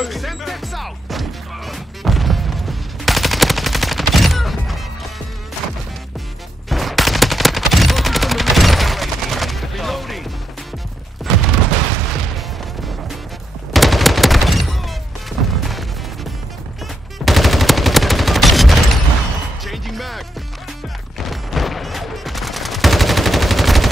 Semtex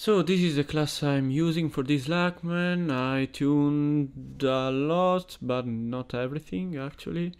So this is the class I'm using for this Lachmann. I tuned a lot, but not everything actually.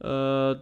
Uh,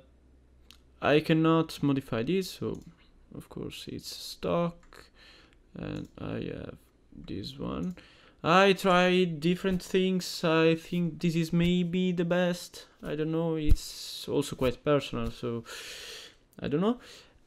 I cannot modify this, so of course it's stock, and I have this one. I tried different things. I think this is maybe the best. I don't know. It's also quite personal, so I don't know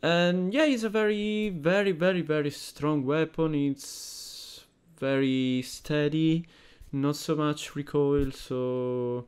and yeah it's a very very very very strong weapon. It's very steady not so much recoil so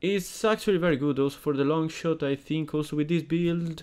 it's actually very good. Also for the long shot i think also with this build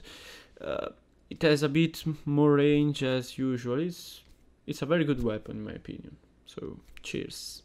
uh, it has a bit more range as usual. It's it's a very good weapon in my opinion. So cheers